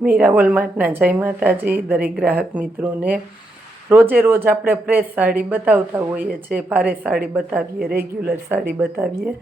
મીરા વોલમાર્ટના જય માતાજી. દરેક ગ્રાહક મિત્રોને રોજે રોજ આપણે ફ્રેશ સાડી બતાવતા હોઈએ છીએ. ભારે સાડી બતાવીએ રેગ્યુલર સાડી બતાવીએ.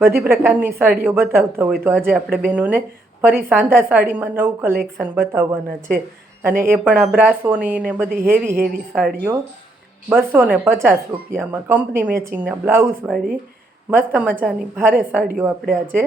બધી પ્રકારની સાડીઓ બતાવતા હોય તો આજે આપણે બહેનોને ફરી સાંધા સાડીમાં નવું કલેક્શન બતાવવાના છે. અને એ પણ આ બ્રાસોની ને બધી હેવી હેવી સાડીઓ બસો ને પચાસ રૂપિયામાં. કંપની મેચિંગના બ્લાઉઝવાળી મસ્ત મજાની ભારે સાડીઓ આપણે આજે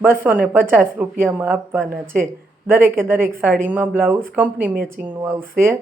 બસો ને પચાસ રૂપિયામાં આપવાના છે. દરેકે દરેક સાડીમાં બ્લાઉઝ, કંપની મેચિંગનું આવશે.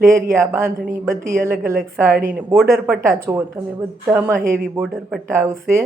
લેરિયા, બાંધણી, બધી અલગ અલગ સાડીને બોર્ડર પટ્ટા જુઓ તમે, બધામાં હેવી બોર્ડર પટ્ટા આવશે.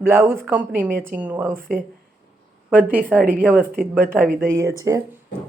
બ્લાઉઝ, કંપની મેચિંગનું આવશે. બધી સાડી વ્યવસ્થિત બતાવી દઈએ છીએ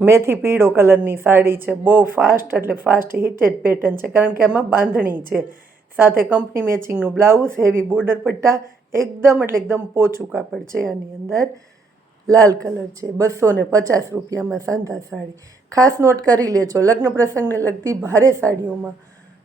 મેથી પીળો કલરની સાડી છે, બહુ ફાસ્ટ એટલે ફાસ્ટ હિટેડ પેટર્ન છે, કારણ કે આમાં બાંધણી છે. સાથે કંપની મેચિંગનું બ્લાઉઝ હેવી બોર્ડર પટ્ટા, એકદમ એટલે એકદમ પોચું કાપડ છે આની અંદર. લાલ કલર છે, બસો ને પચાસ રૂપિયામાં સાંધા સાડી. ખાસ નોટ કરી લેજો, લગ્ન પ્રસંગને લગતી ભારે સાડીઓમાં.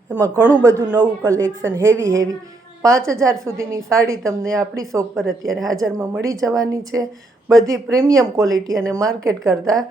એમાં ઘણું બધું નવું કલેક્શન હેવી હેવી પાંચ હજાર સુધીની સાડી તમને આપણી શોપ પર અત્યારે હાજરમાં મળી જવાની છે. બધી પ્રીમિયમ ક્વોલિટી અને માર્કેટ કરતાં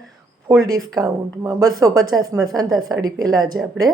ફૂલ ડિસ્કાઉન્ટમાં બસો પચાસમાં સાંધા સાડી પહેલાં આજે આપણે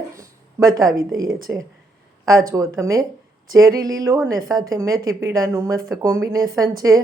બતાવી દઈએ છીએ આ જુઓ તમે ચેરી લીલો અને સાથે મેથી પીળાનું મસ્ત કોમ્બિનેશન છે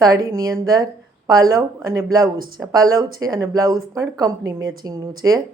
સાડીની અંદર. પાલવ અને બ્લાઉઝ છે. પાલવ છે અને બ્લાઉઝ પણ કંપની મેચિંગનું છે.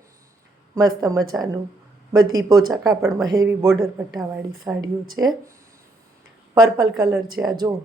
મસ્ત મજાનું. બધી પોચા કાપડમાં હેવી બોર્ડર પટ્ટાવાળી સાડીઓ છે. પર્પલ કલર છે આ જો.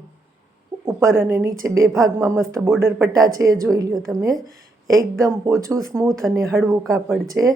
ઉપર અને નીચે બે ભાગમાં મસ્ત બોર્ડર પટ્ટા છે એ જોઈ લ્યો તમે. એકદમ પોચું સ્મૂથ અને હળવું કાપડ છે.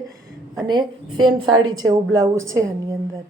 અને સેમ સાડી છે એવું બ્લાઉઝ છે આની અંદર.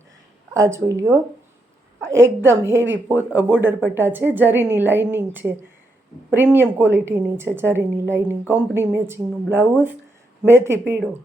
આ જોઈ લ્યો. એકદમ હેવી બોર્ડર પટ્ટા છે. જરીની લાઇનિંગ છે. પ્રીમિયમ ક્વોલિટીની છે જરીની લાઇનિંગ, કંપની મેચિંગનું બ્લાઉઝ. મેથી પીળો.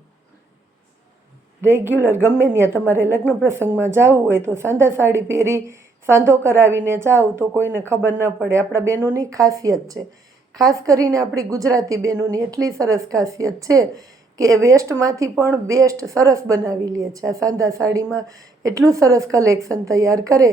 રેગ્યુલર ગમે ત્યાં તમારે લગ્ન પ્રસંગમાં જવું હોય તો સાંધા સાડી પહેરી, સાંધો કરાવીને જાઓ તો કોઈને ખબર ન પડે. આપણા બહેનોની ખાસિયત છે. ખાસ કરીને આપણી ગુજરાતી બહેનોની એટલી સરસ ખાસિયત છે કે વેસ્ટમાંથી પણ બેસ્ટ સરસ બનાવી લે છે. આ સાંધા સાડીમાં એટલું સરસ કલેક્શન તૈયાર કરે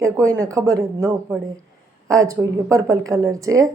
કે કોઈને ખબર જ ન પડે. આ જોઈ લો પર્પલ કલર છે.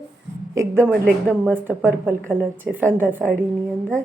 એકદમ એટલે એકદમ મસ્ત પર્પલ કલર છે સાંધા સાડીની અંદર.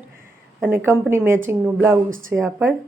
અને કંપની મેચિંગનું બ્લાઉઝ છે આ પણ.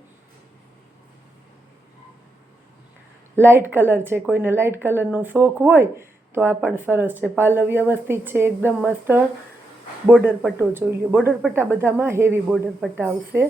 લાઇટ કલર છે, કોઈને લાઇટ કલરનો શોખ હોય તો આ પણ સરસ છે. પાલવ વ્યવસ્થિત છે, એકદમ મસ્ત. બોર્ડર પટ્ટો જોઈ લો બોર્ડર પટ્ટા બધામાં હેવી બોર્ડર પટ્ટા આવશે.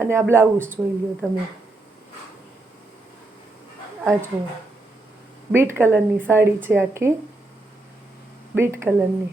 અને આ બ્લાઉઝ જોઈ લો તમે. આ જુઓ. બીટ કલરની સાડી છે આખી. બીટ કલરની.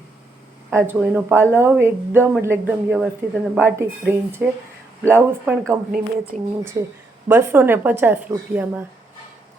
આ જો એનો પાલવ એકદમ એટલે એકદમ વ્યવસ્થિત અને બાટી પ્રિન્ટ છે. બ્લાઉઝ પણ કંપની મેચિંગનું છે. બસો ને પચાસ રૂપિયામાં.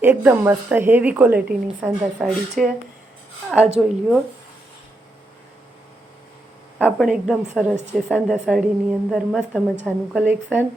એકદમ મસ્ત હેવી ક્વોલિટીની સાંધા સાડી છે. આ જોઈ લ્યો. આ પણ એકદમ સરસ છે સાંધા સાડીની અંદર. મસ્ત મજાનું કલેક્શન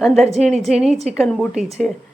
અંદર ઝીણી ઝીણી ચિકન બુટી છે.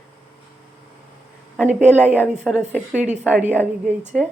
અને પહેલાંય આવી સરસ એક પીળી સાડી આવી ગઈ છે.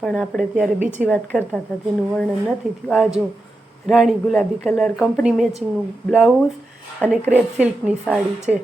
પણ આપણે ત્યારે બીજી વાત કરતા હતા, તેનું વર્ણન નથી થયું. આ જો રાણી ગુલાબી કલર, કંપની મેચિંગનું બ્લાઉઝ અને ક્રેપ સિલ્કની સાડી છે.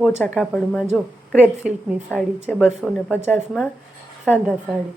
ઓછા કાપડમાં જો ક્રેપ સિલ્કની સાડી છે, બસો ને પચાસમાં સાંધા સાડી.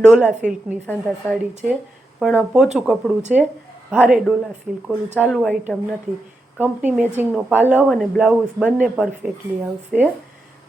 ડોલા સિલ્કની સાંધા સાડી છે, પણ પોચું કપડું છે, ભારે ડોલા સિલ્ક, ઓલું ચાલુ આઈટમ નથી. કંપની મેચિંગનો પાલવ અને બ્લાઉઝ બંને પરફેક્ટલી આવશે.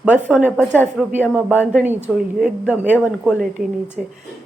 બસો ને પચાસ રૂપિયામાં બાંધણી જોઈ લ્યો એકદમ એવન ક્વોલિટીની છે.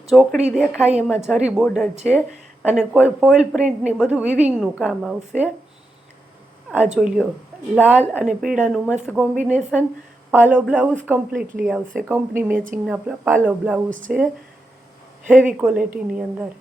ચોકડી દેખાય, એમાં જરી બોર્ડર છે અને કોઈ ફોઇલ પ્રિન્ટની બધું વિવિંગનું કામ આવશે. આ જોઈ લ્યો. લાલ અને પીળાનું મસ્ત કોમ્બિનેશન પાલો બ્લાઉઝ કમ્પ્લીટલી આવશે. કંપની મેચિંગના પાલો બ્લાઉઝ છે. હેવી ક્વોલિટીની અંદર.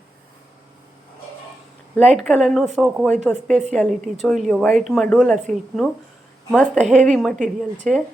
લાઇટ કલરનો શોખ હોય તો સ્પેશિયાલિટી જોઈ લ્યો વ્હાઇટમાં ડોલા સિલ્કનું મસ્ત હેવી મટીરિયલ છે.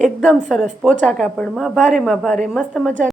એકદમ સરસ પોચા કાપડમાં ભારેમાં ભારે મસ્ત મજા